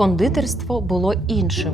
кондитерство було іншим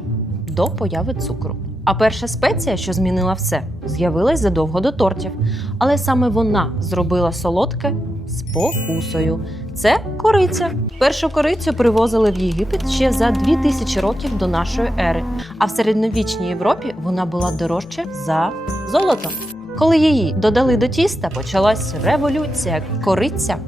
до появи цукру. А перша спеція, що змінила все, з'явилась задовго до тортів. Але саме вона зробила солодке спокусою. Це кориця. Першу корицю привозили в Єгипет ще за 2000 років до нашої ери. А в середньовічній Європі вона була дорожча за золото. Коли її додали до тіста, почалась революція. Кориця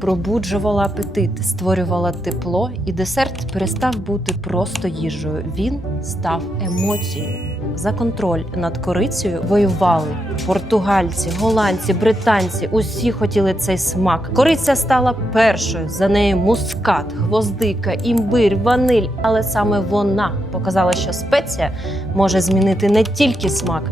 пробуджувала апетит, створювала тепло, і десерт перестав бути просто їжею. Він став емоцією. За контроль над корицею воювали португальці, голландці, британці. Усі хотіли цей смак. Кориця стала першою. За нею мускат, гвоздика, імбир, ваниль. Але саме вона показала, що спеція може змінити не тільки смак,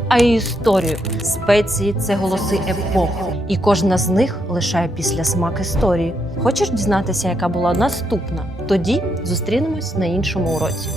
а й історію. Спеції це голоси епохи, і кожна з них лишає після смак історії. Хочеш дізнатися, яка була наступна? Тоді зустрінемось на іншому уроці.